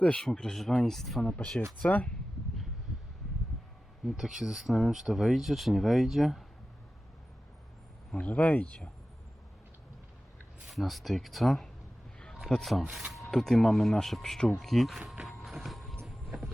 Jesteśmy, proszę Państwa, na pasiece. I tak się zastanawiam, czy to wejdzie, czy nie wejdzie. Może wejdzie. Na styk, co? To co? Tutaj mamy nasze pszczółki.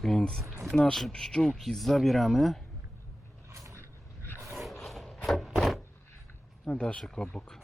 Więc nasze pszczółki zabieramy. Na daszek obok.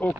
O.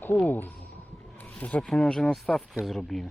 To zapomniałem, że nastawkę zrobiłem.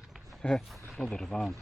Oderwałem.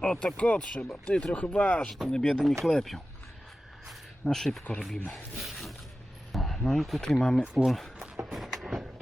O tak o trzeba. Ty trochę waży, to biedy nie klepią. Na szybko robimy. No i tutaj mamy ul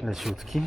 leciutki.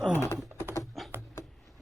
O.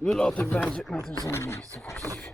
Wylotek będzie na tym samym miejscu właściwie.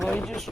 Wejdziesz.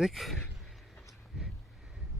Styk.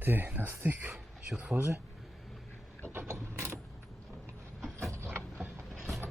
Ty, na styk się otworzy.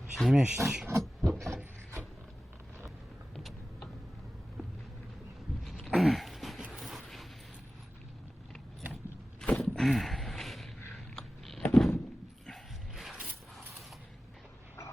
Się nie mieści.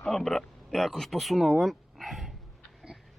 Dobra, jakoś posunąłem.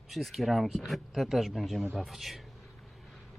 Wszystkie ramki, te też będziemy dawać.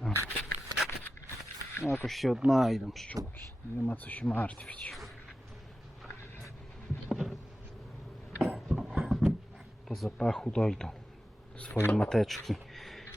O. Jakoś się odnajdą pszczółki. Nie ma co się martwić. Po zapachu dojdą do swojej mateczki.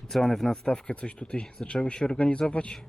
I co one w nadstawkę coś tutaj zaczęły się organizować?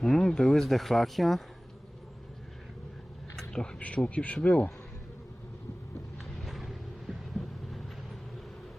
Hmm, były zdechlaki, a trochę pszczółki przybyło.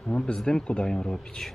No, bez dymku dają robić.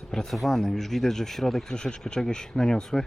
Zapracowane. Już widać, że w środek troszeczkę czegoś naniosły.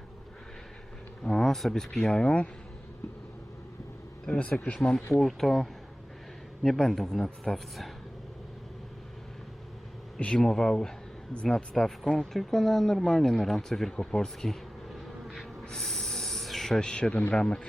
O, sobie spijają. Teraz jak już mam pól, to nie będą w nadstawce zimowały z nadstawką, tylko na normalnie na ramce wielkopolskiej z 6-7 ramek.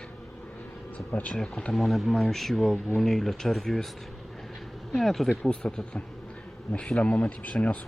Zobaczę jaką tam one mają siłę ogólnie, ile czerwiu jest. Nie, tutaj pusto, to, to na chwilę, moment i przeniosą.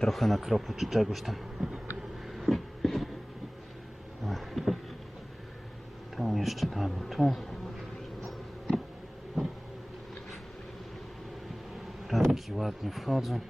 Trochę na kropu czy czegoś tam. Tą jeszcze damy tu. Ramki ładnie wchodzą.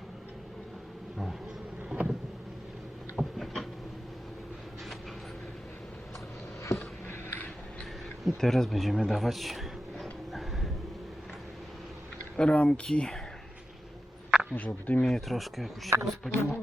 O. I teraz będziemy dawać ramki. Może oddymię je troszkę, jak już się rozpaliło.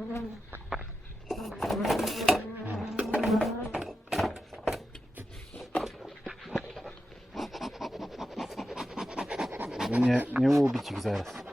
Nie, nie łubić ich zaraz.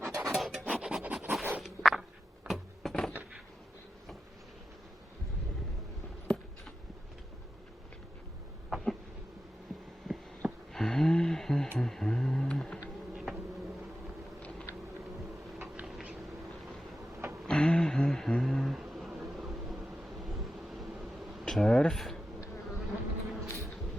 Czerw.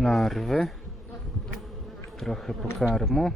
Larwy. Trochę pokarmu.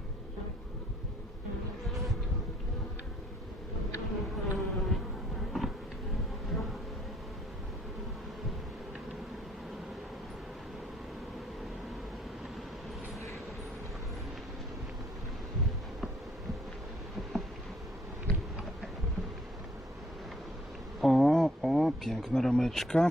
O, o, piękna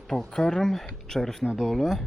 pokarm, czerw na dole.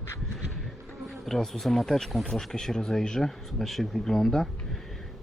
Od razu za mateczką troszkę się rozejrzę, zobaczcie jak wygląda.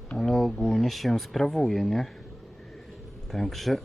Ale ogólnie się sprawuje, nie? Także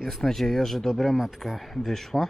jest nadzieja, że dobra matka wyszła.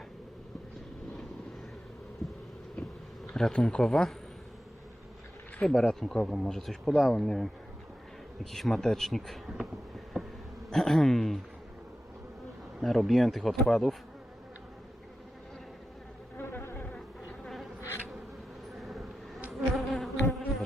Ratunkowa. Chyba ratunkowa, może coś podałem, nie wiem. Jakiś matecznik. Narobiłem tych odkładów.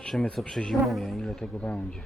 Zobaczymy co przezimuje, ile tego będzie.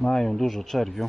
Mają dużo czerwiu.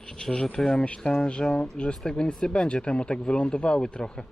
Szczerze to ja myślałem, że, że z tego nic nie będzie, temu tak wylądowały trochę.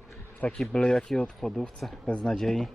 Takie byle jakie odkładówce, bez nadziei.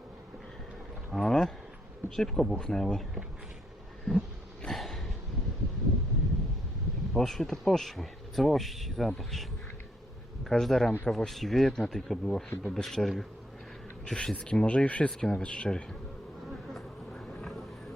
Ale szybko buchnęły. Poszły to poszły. W całości, zobacz. Każda ramka właściwie jedna tylko była chyba bez czerwiu. Czy wszystkie? Może i wszystkie nawet z czerwiu.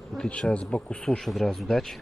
Tutaj trzeba z boku susz od razu dać.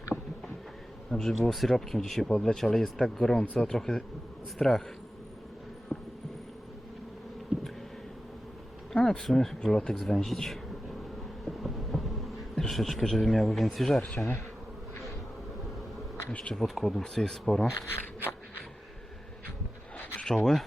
Dobrze było syropkiem dzisiaj podleć, ale jest tak gorąco, trochę strach. Ale w sumie wylotek zwęzić. Troszeczkę, żeby miały więcej żarcia, nie? Jeszcze w odkładówce jest sporo. Pszczoły.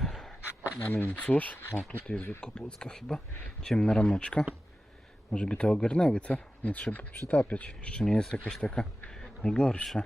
Mamy im cóż. O, tutaj jest wielkopolska chyba. Ciemna rameczka. Może by to ogarnęły, co? Nie trzeba przytapiać. Jeszcze nie jest jakaś taka najgorsza.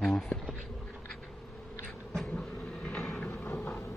O.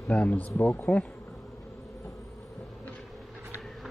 Damy z boku.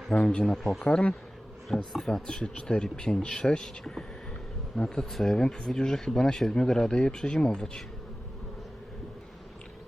Będzie na pokarm. Raz, dwa, trzy, cztery, pięć, sześć. No to co? Ja bym powiedział, że chyba na siedmiu da radę je przezimować.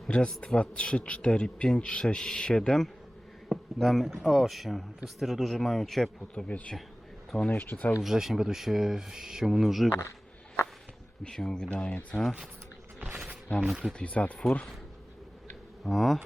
Raz, dwa, trzy, cztery, pięć, sześć, siedem. Damy 8. Te styroduże mają ciepło, to wiecie. To one jeszcze cały wrzesień będą się, się mnożyły. Mi się wydaje, co? Damy tutaj zatwór. O.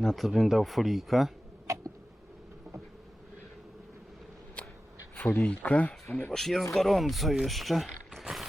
Na to bym dał folijkę. Folijkę, ponieważ jest gorąco jeszcze.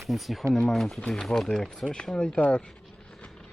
Więc niech one mają tutaj wodę jak coś, ale i tak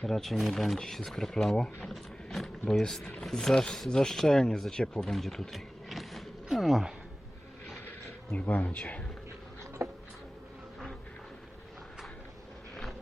raczej nie będzie się skroplało, bo jest za, za szczelnie, za ciepło będzie tutaj. No, niech będzie.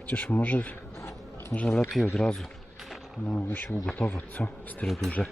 Chociaż może, może lepiej od razu. Mogę się ugotować, co? Styrodurzek.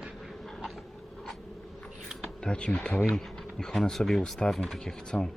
Dać im to i niech one sobie ustawią tak jak chcą.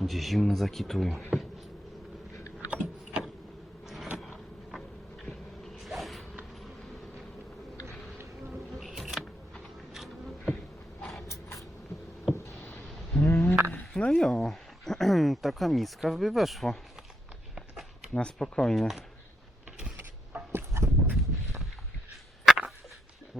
Będzie zimno zakitują. Mm, No i o, taka miska by weszła. Na spokojnie.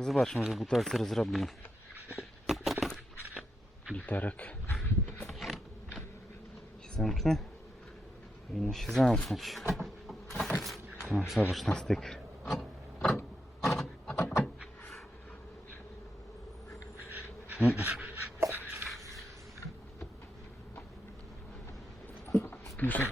Zobaczmy, że butelce rozrobił literek. Się zamknie? Powinno się zamknąć. No, zobacz na styk. Mm.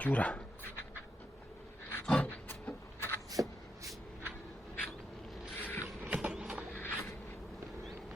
Dziura.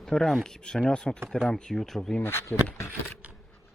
To ramki. Przeniosą to te ramki jutro. Wyjmę kiedy.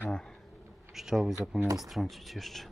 A, pszczoły zapomniałem strącić jeszcze.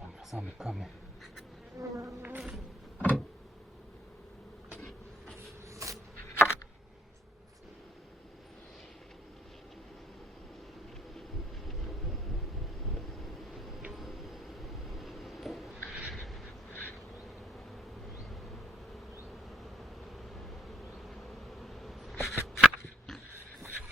Dobra, zamykamy.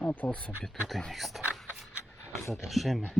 No to sobie tutaj niech stoi. Zadaszymy.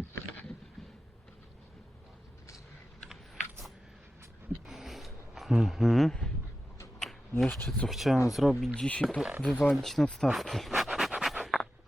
Mhm. Jeszcze co chciałem zrobić dzisiaj to wywalić nadstawki.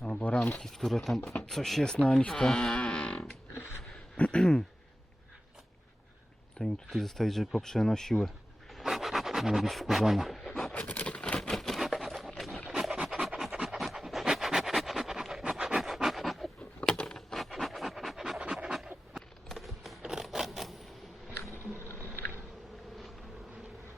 Albo ramki, które tam coś jest na nich to to im tutaj zostaje, żeby poprzenosiły. Ale być wkurzone.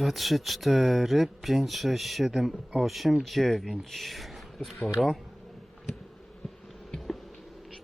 Raz, dwa, trzy, cztery, pięć, sześć, siedem, osiem, dziewięć. To sporo.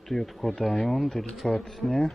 Czy odkładają delikatnie?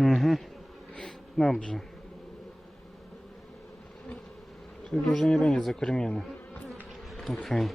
Mhm. Dobrze. Tu zakarmione. Okej.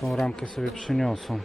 Tą ramkę sobie przyniosą.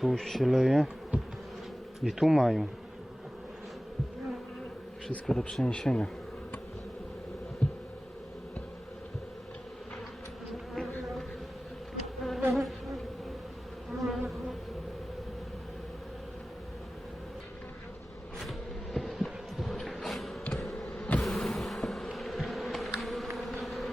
Tu się leje. I tu mają. Wszystko do przeniesienia.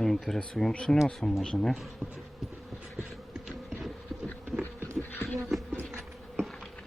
Się zainteresują, przyniosą może, nie?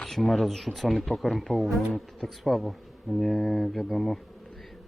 Się ma rozrzucony pokarm po ulu, no to tak słabo. Bo nie wiadomo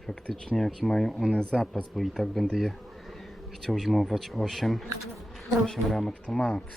faktycznie jaki mają one zapas, bo i tak będę je chciał zimować 8. 8 ramek to maks.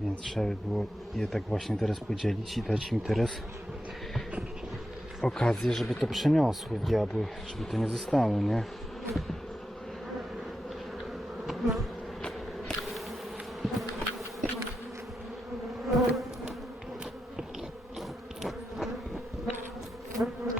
Więc trzeba by było je tak właśnie teraz podzielić i dać im teraz okazję, żeby to przeniosły diabły, żeby to nie zostało, nie? Mm-hmm.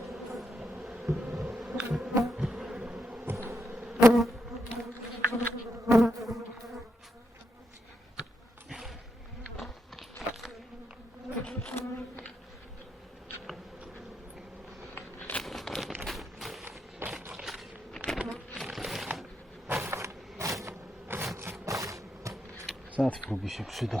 by się przydał.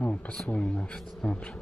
O, pasuje nawet, dobra.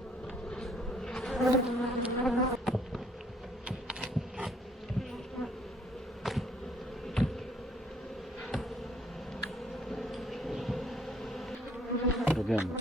Robiamy.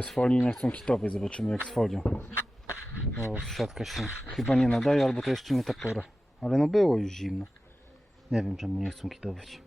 Bez folii nie chcą kitowej, zobaczymy jak z folią. Bo siatka się chyba nie nadaje, albo to jeszcze nie ta pora. Ale no było już zimno. Nie wiem czemu nie chcą kitować.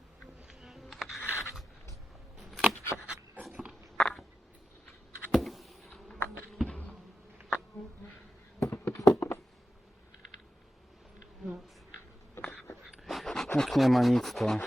Jak nie ma nic, to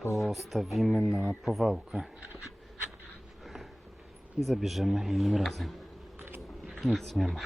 postawimy na powałkę i zabierzemy innym razem. Nic nie ma.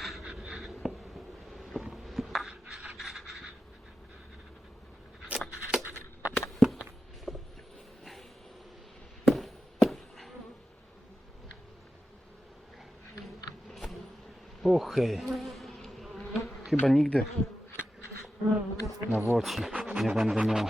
Uchy. Chyba nigdy na Włoci nie będę miał.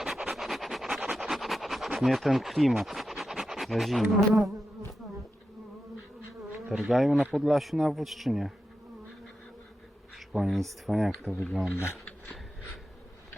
Nie ten klimat za zimno. Targają na Podlasiu na Włocz czy nie? Państwa, jak to wygląda?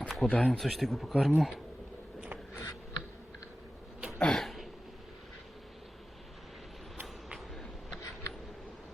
Wkładają coś tego pokarmu?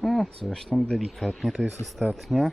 No, coś tam delikatnie, to jest ostatnia.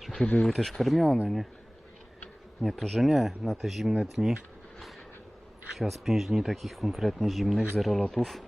Trochę były też karmione, nie? Nie to, że nie, na te zimne dni. Chyba z 5 dni takich konkretnie zimnych, zero lotów.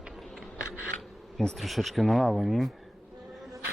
Więc troszeczkę nalałem im.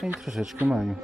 No i troszeczkę mają.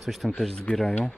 Coś tam też zbierają.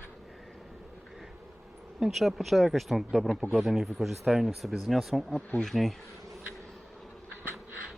Więc trzeba poczekać tą dobrą pogodę, niech wykorzystają, niech sobie zniosą, a później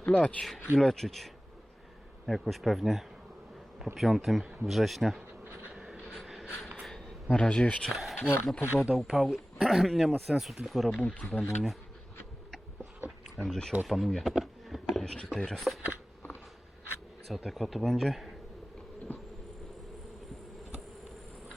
lać i leczyć. Jakoś pewnie po 5 września. Na razie jeszcze ładna pogoda, upały. nie ma sensu, tylko rabunki będą, nie? Także się opanuje. Jeszcze teraz. Co tak oto będzie?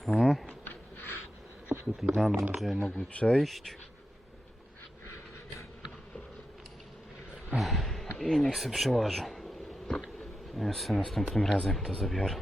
O. Tutaj damy, że mogły przejść. I niech się przyłożą. Ja sobie następnym razem to zabiorę.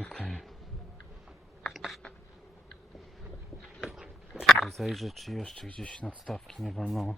Okej. Trzeba zajrzeć, czy jeszcze gdzieś nadstawki nie walnęło.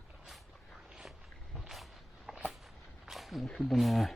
No, chyba nie.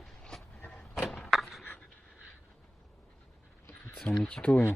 Co nie kitują?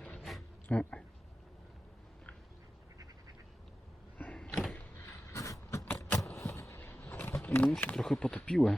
Nie. No się trochę potopiły.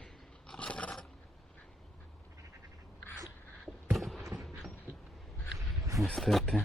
Niestety.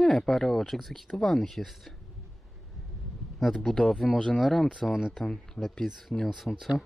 Nie, parę oczek zakitowanych jest. Nadbudowy, może na ramce one tam lepiej zniosą, co?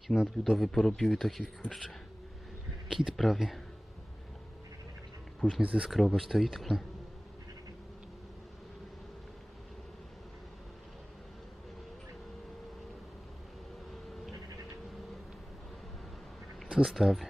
Jakie nadbudowy porobiły takie kurcze. Kit prawie. Później zeskrobać to i tyle. Zostawię.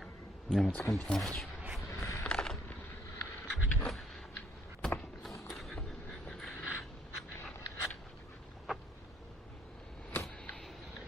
Nie ma co kombinować.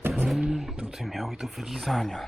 Mm, Tutaj miały do wylizania.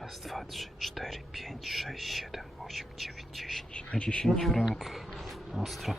Raz, dwa, trzy, cztery, pięć, sześć, siedem, osiem, dziewięć, dziesięć. Na dziesięciu rękach ostro.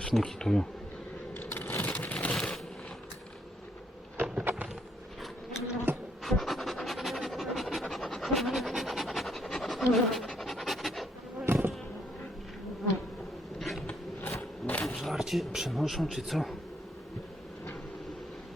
Też nie kitują. Może żarcie przenoszą czy co?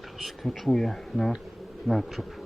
Troszkę czuję na nakrop.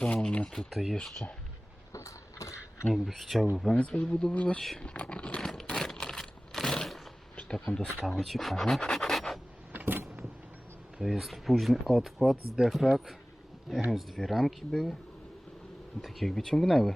co one tutaj jeszcze? Jakby chciały węzeł zbudowywać? Czy taką dostały ciekawe to jest późny odkład z nie wiem, z dwie ramki były. I tak jakby ciągnęły.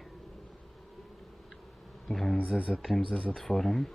Węzeł za tym, za zatworem.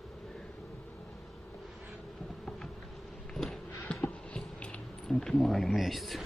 No tu mają miejsce.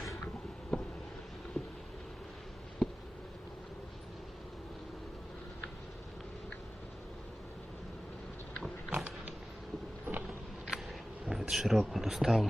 Szeroko dostały.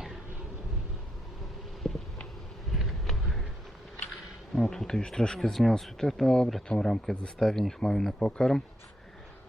No tutaj już troszkę zniosły. To dobra, tą ramkę zostawię, niech mają na pokarm.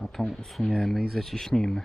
A tą usuniemy i zaciśnijmy.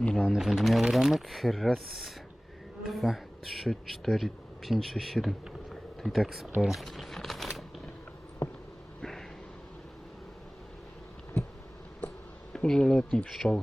Ile one będą miały ramek? Raz, dwa, trzy, cztery, pięć, sześć, siedem. To i tak sporo. Duże letnie pszczoły.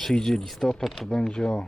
Przyjdzie listopad, to będzie o